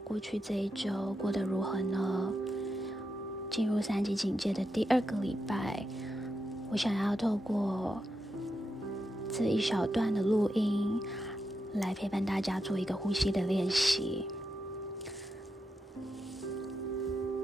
过去这一周过得如何呢？进入三级警戒的第二个礼拜，我想要透过这一小段的录音，来陪伴大家做一个呼吸的练习。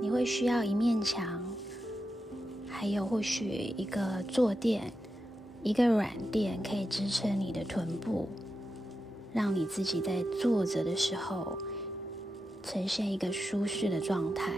你会需要一面墙，还有或许一个坐垫，一个软垫，可以支撑你的臀部，让你自己在坐着的时候呈现一个舒适的状态。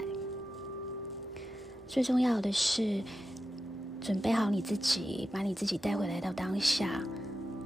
最重要的是，准备好你自己，把你自己带回来到当下，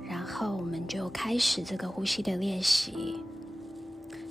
然后我们就开始这个呼吸的练习。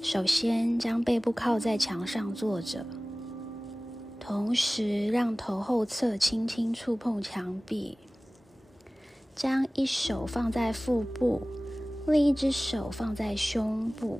首先，将背部靠在墙上坐着，同时让头后侧轻轻触碰墙壁，将一手放在腹部，另一只手放在胸部。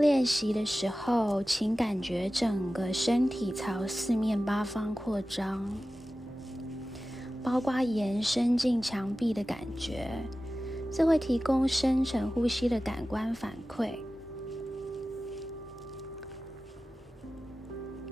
练习的时候，请感觉整个身体朝四面八方扩张，包括延伸进墙壁的感觉，这会提供深层呼吸的感官反馈。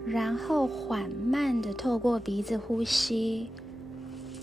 然后缓慢的透过鼻子呼吸，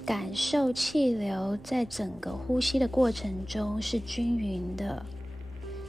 感受气流在整个呼吸的过程中是均匀的。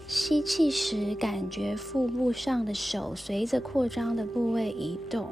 吸气时，感觉腹部上的手随着扩张的部位移动，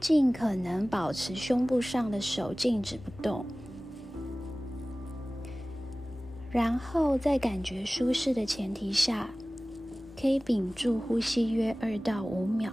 尽可能保持胸部上的手静止不动。然后在感觉舒适的前提下，可以屏住呼吸约二到五秒。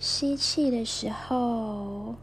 吸气的时候。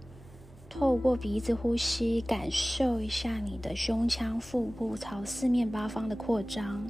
透过鼻子呼吸，感受一下你的胸腔、腹部朝四面八方的扩张。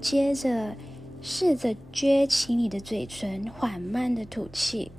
接着，试着撅起你的嘴唇，缓慢的吐气，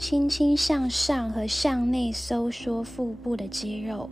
轻轻向上和向内收缩腹部的肌肉。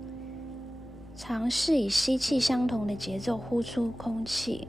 尝试以吸气相同的节奏呼出空气。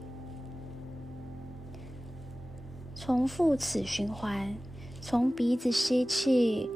重复此循环，从鼻子吸气，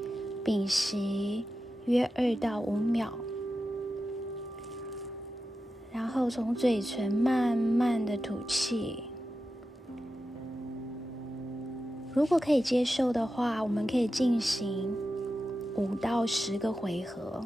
屏息约二到五秒，然后从嘴唇慢慢的吐气。如果可以接受的话，我们可以进行五到十个回合。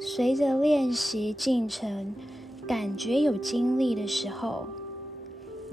随着练习进程，感觉有精力的时候。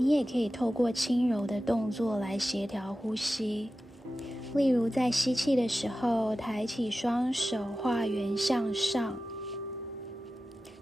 你也可以透过轻柔的动作来协调呼吸，例如在吸气的时候抬起双手画圆向上，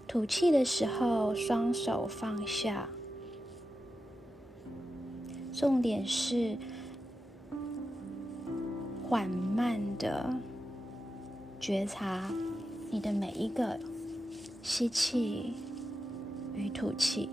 吐气的时候双手放下。重点是缓慢的觉察你的每一个吸气与吐气。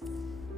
guys.